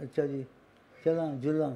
अच्छा जी चला जुला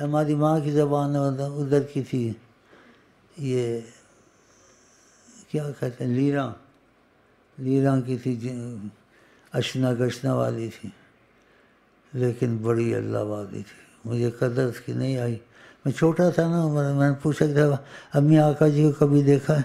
हमारी माँ की ज़बान उधर की थी। ये, क्या कहते हैं, लीरा। लीरा की थी अशना गशना वाली थी। लेकिन बड़ी अल्लाह वाली थी। मुझे कदर की नहीं आई। मैं छोटा था ना उम्र मैंने पूछा था अम्मी आका जी को कभी देखा है?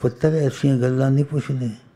पुत्र, ऐसी गल्ला नहीं पूछने।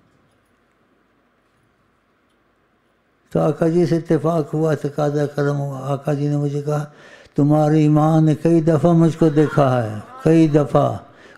तो आका जी से इतफाक़ हुआ तकाजा करम हुआ। आका जी ने मुझे कहा, तुम्हारी माँ ने कई दफ़ा मुझको देखा है, कई दफ़ा।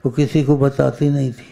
वो किसी को बताती नहीं थी।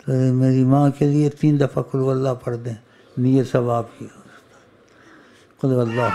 तो मेरी माँ के लिए तीन दफ़ा कुल अल्लाह पढ़ दें नीयत सवाब की खुद अल्लाह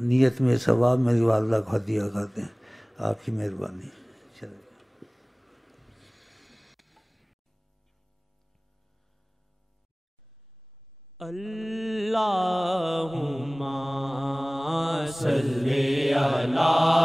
नीयत में सवाब मेरी वालदा को हदिया करते हैं। आपकी मेहरबानी। अल्लाहुम्मा सल्ली अला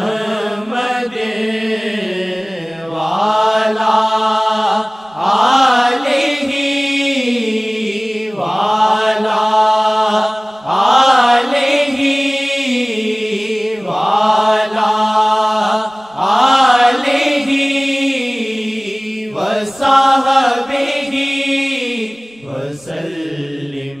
वसल्लिम।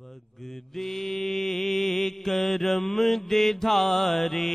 वगदे करम दे धारे,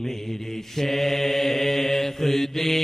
मेरे शेख दे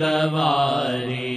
दवारे।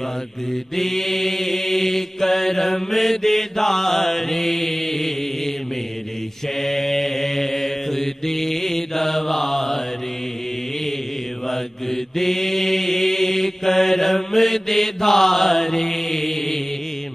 वगदे करम दे धारे, मेरे शेख दे दवारे। वगदे करम दे धारे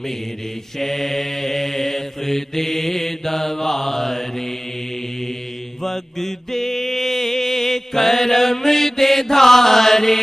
मेरे शेख दे दवारे। वगदे करम दे धारे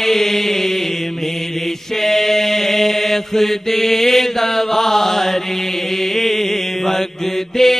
मेरे शेख दे दवारे। वगदे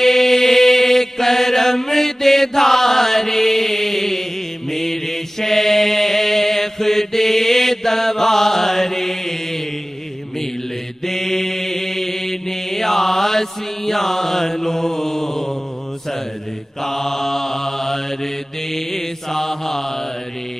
करम दे धारे दे दवारे मिल दे आसियानो सरकार दे सहारे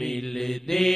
मिल दे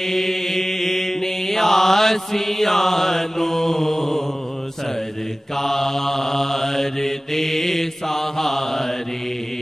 आसियानो सरकार दे सहारे।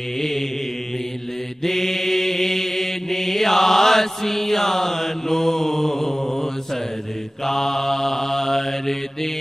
आसियानो सरकार दे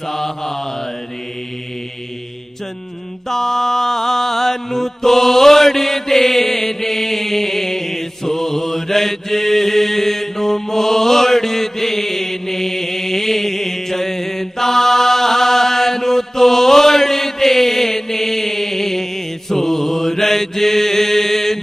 सहारे। चंदानु तोड़ दे रे, सूरज नु मोड़ देने चंदानु तोड़ देने सूरज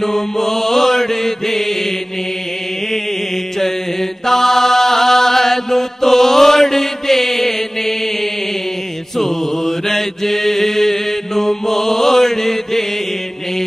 नु मोड़ देने तोड़ देने सूरज नु मोड़ देने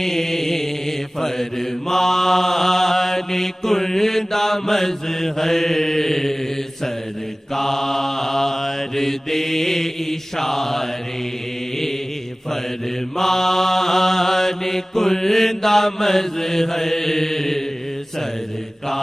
फरमान कुर्दा मजहर सरकार दे इशारे फरमान कुर्दा मजहर सरकार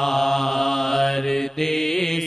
दे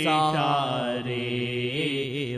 सारे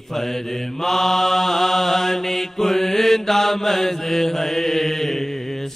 फरमान कुर्दा मजहर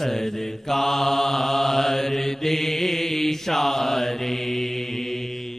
सरकार दे इशारे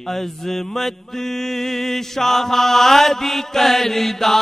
अजमत शाहादी करदा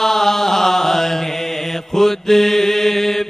है खुद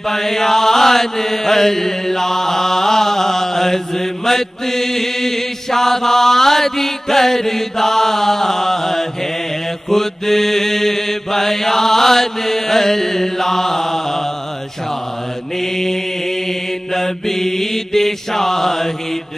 बयान अल्लाह अजमत शाहादी करदा है खुद बयान अल्लाह शाने नबी दे शाहिद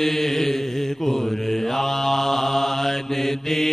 कुरान दे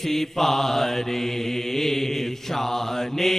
सिपारे शाने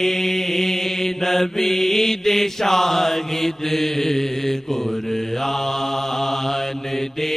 नबी दे शाहिद कुरान दे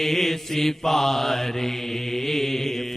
सिपारे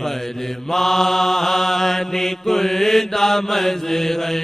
फरमान कुर्दा मजहर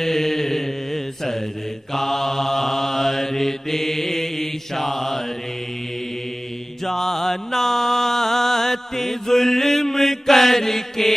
सरकार दे इशारे। जाना ते जुल्म करके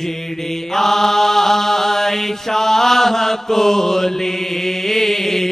जिड़े आए शाह को ले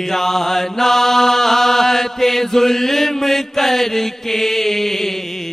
जाना जुल्म करके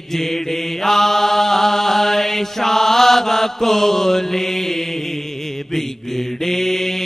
जिड़े आए शाह को ले बिगड़े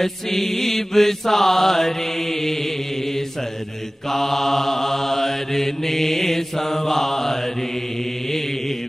नसीब सारे सरकार ने सवारे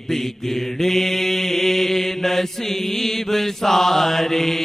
बिगड़े नसीब सारे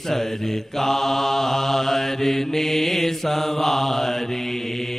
सरकार ने सवारे।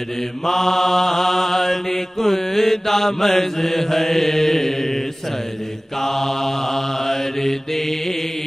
फरमान खुदा मजहर सरकार दे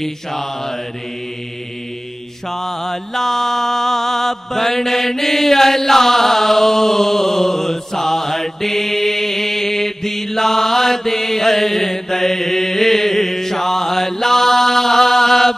इशारे शाला बनन अलाओ, साडे दिला दे अंदर शाला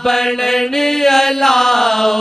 बनन अलाओ,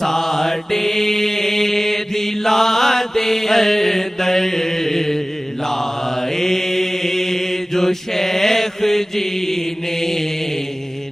साडे दिला दे लाए जो शेख जी ने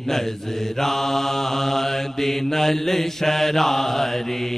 नजरान दिनल शरारे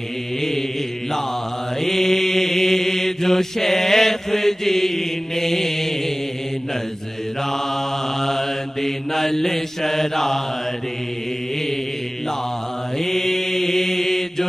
लाए जो शेख जी ने नजरान दिनल शरारे लाए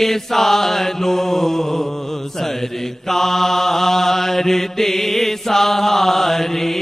मिलणगे सानू सरकार दे सहारे,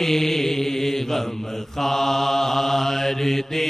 गम खार दे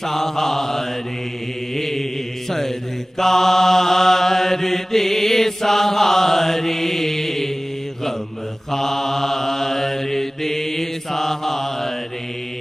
सहारे, सरकार दे सहारे, गम खार दे सहारे।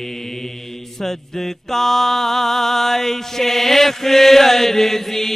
सदकाय शेख अर्जी,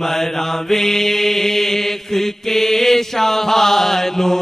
मरा वेख के शहानो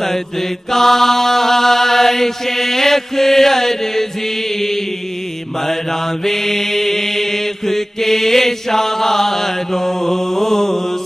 सदकाय शेख अर्जी, मरा वेख के शहानो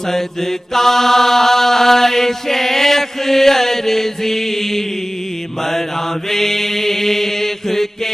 सदकाय शेख अर्जी, मरा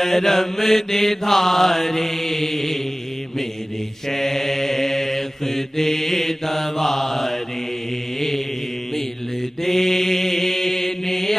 करम दे धारे मेरे शेख दे दवारे मिल दे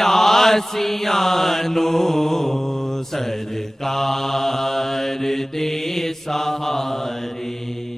आसियानो सरकार दे सहारे।